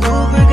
不会